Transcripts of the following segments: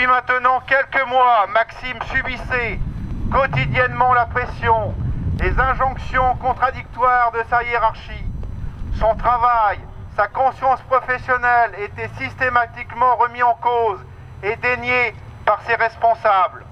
Depuis maintenant quelques mois, Maxime subissait quotidiennement la pression, les injonctions contradictoires de sa hiérarchie. Son travail, sa conscience professionnelle étaient systématiquement remis en cause et déniés par ses responsables.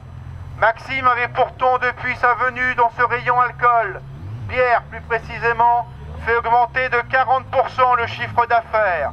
Maxime avait pourtant, depuis sa venue dans ce rayon alcool, bière plus précisément, fait augmenter de 40% le chiffre d'affaires.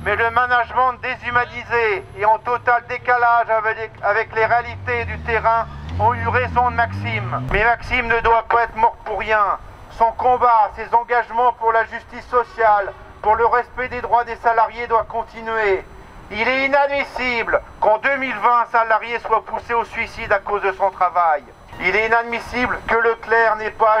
Mais le management déshumanisé et en total décalage avec, les réalités du terrain ont eu raison de Maxime. Mais Maxime ne doit pas être mort pour rien. Son combat, ses engagements pour la justice sociale, pour le respect des droits des salariés doit continuer. Il est inadmissible qu'en 2020, un salarié soit poussé au suicide à cause de son travail. Il est inadmissible que Leclerc n'ait pas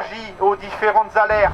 agi aux différentes alertes.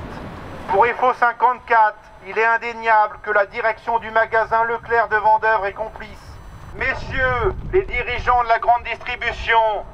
Pour EFO 54, il est indéniable que la direction du magasin Leclerc de Vendeur est complice. Messieurs, les dirigeants de la grande distribution,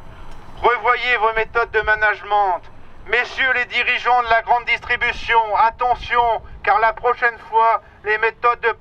revoyez vos méthodes de management. Messieurs les dirigeants de la grande distribution, attention, car la prochaine fois, les méthodes de,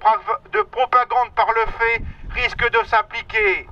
de propagande par le fait risquent de s'appliquer.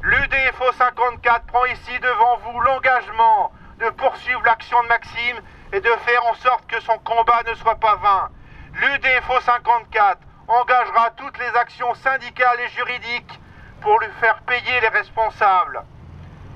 L'UDFO 54 prend ici devant vous l'engagement de poursuivre l'action de Maxime et de faire en sorte que son combat ne soit pas vain. L'UDFO 54 engagera toutes les actions syndicales et juridiques pour lui faire payer les responsables.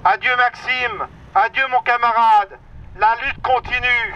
Adieu Maxime, adieu mon camarade, la lutte continue.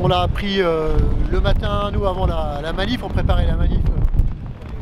On l'a appris euh, le matin, nous, avant la, manif, on préparait la manif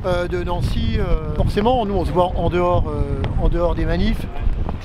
euh, de Nancy. Euh, forcément, nous, on se voit en dehors, en dehors des manifs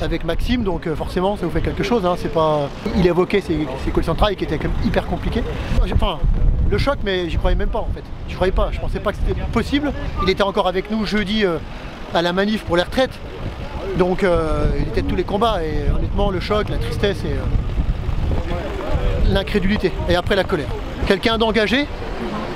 avec Maxime, donc forcément, ça vous fait quelque chose. Hein, pas... Il évoquait ses, conditions de travail qui étaient quand même hyper compliquées. Enfin, le choc, mais j'y croyais même pas en fait. J'y croyais pas, je pensais pas que c'était possible. Il était encore avec nous jeudi à la manif pour les retraites. Donc il était de tous les combats et honnêtement le choc, la tristesse et l'incrédulité et après la colère. Quelqu'un d'engagé,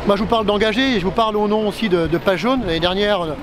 moi je vous parle d'engagé et je vous parle au nom aussi de, Page Jaune. L'année dernière,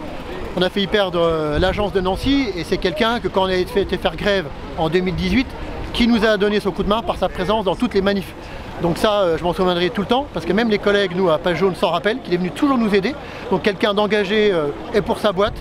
on a failli perdre euh, l'agence de Nancy et c'est quelqu'un que quand on a été faire grève en 2018, qui nous a donné son coup de main par sa présence dans toutes les manifs. Donc ça, euh, je m'en souviendrai tout le temps, parce que même les collègues, nous, à Page Jaune, s'en rappellent, qu'il est venu toujours nous aider. Donc quelqu'un d'engagé euh, et pour sa boîte,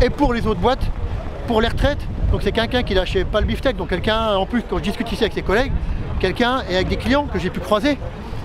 et pour les autres boîtes, pour les retraites. Donc c'est quelqu'un qui lâchait pas le beefsteak, donc quelqu'un, en plus, quand je discute ici avec ses collègues, quelqu'un et avec des clients que j'ai pu croiser,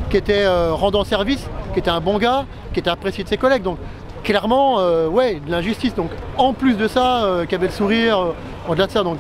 qui était euh, rendant service, qui était un bon gars, qui était apprécié de ses collègues. Clairement, euh, ouais, de l'injustice. Donc en plus de ça, euh, qui avait le sourire, au-delà de ça, donc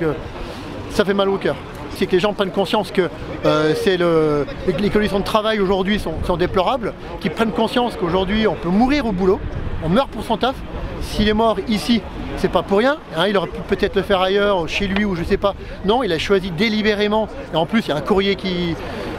ça fait mal au cœur. C'est que les gens prennent conscience que c'est le, les conditions de travail aujourd'hui sont, sont, déplorables, qu'ils prennent conscience qu'aujourd'hui on peut mourir au boulot, on meurt pour son taf. S'il est mort ici, c'est pas pour rien. Hein, il aurait pu peut-être le faire ailleurs, chez lui ou je sais pas. Non, il a choisi délibérément. Et en plus, il y a un courrier qui,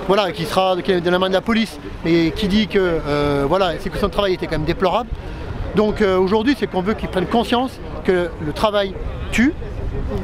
voilà, qui sera de la main de la police, mais qui dit que euh, voilà, c'est que son travail était quand même déplorable. Donc euh, aujourd'hui, c'est qu'on veut qu'ils prennent conscience que le travail tue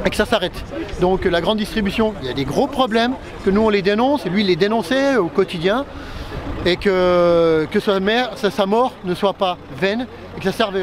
et que ça s'arrête. Donc la grande distribution, il y a des gros problèmes, que nous on les dénonce, et lui il les dénonçait au quotidien, et que, que sa, mort ne soit pas vaine, et que ça serve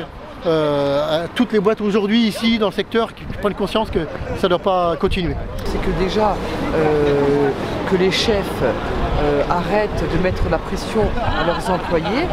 euh, à toutes les boîtes aujourd'hui ici dans le secteur qui prennent conscience que ça ne doit pas continuer. C'est que déjà euh, que les chefs euh, arrêtent de mettre la pression à leurs employés.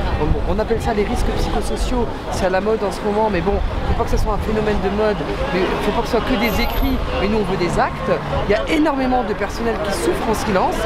On, appelle ça les risques psychosociaux, c'est à la mode en ce moment, mais bon, faut pas que ce soit un phénomène de mode, mais il ne faut pas que ce soit que des écrits, mais nous on veut des actes. Il y a énormément de personnel qui souffrent en silence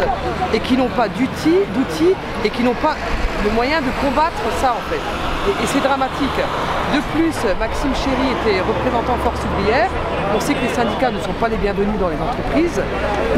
et qui n'ont pas d'outils et qui n'ont pas le moyen de combattre ça en fait. Et, c'est dramatique. De plus, Maxime Chéry était représentant force ouvrière. On sait que les syndicats ne sont pas les bienvenus dans les entreprises.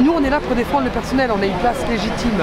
Nous, on est là pour défendre le personnel, on a une place légitime.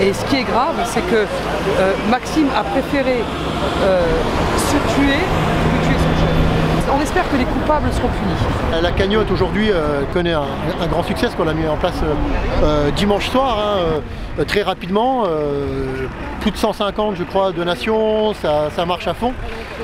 Et ce qui est grave, c'est que euh, Maxime a préféré euh, se tuer que tuer son chef. On espère que les coupables seront punis. La cagnotte aujourd'hui euh, connaît un, grand succès, ce qu'on a mis en place dimanche soir, hein, très rapidement. plus de 150, je crois, donations, ça, ça marche à fond.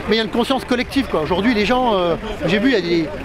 Mais il y a une conscience collective. Aujourd'hui, les gens, j'ai vu,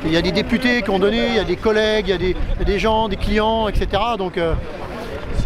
il y, a des députés qui ont donné, il y a des collègues, il y a des gens, des clients, etc. Donc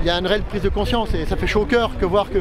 il y a une réelle prise de conscience et ça fait chaud au cœur que voir que,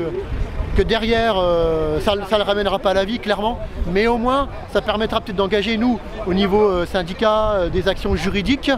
que derrière, euh, ça ne le ramènera pas à la vie, clairement, mais au moins, ça permettra peut-être d'engager, nous, au niveau euh, syndicat, euh, des actions juridiques,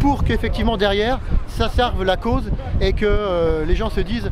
pour qu'effectivement, derrière, ça serve la cause et que les gens se disent,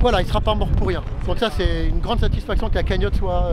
voilà, il ne sera pas mort pour rien. Donc ça, c'est une grande satisfaction que la cagnotte soit,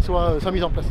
soit mise en place.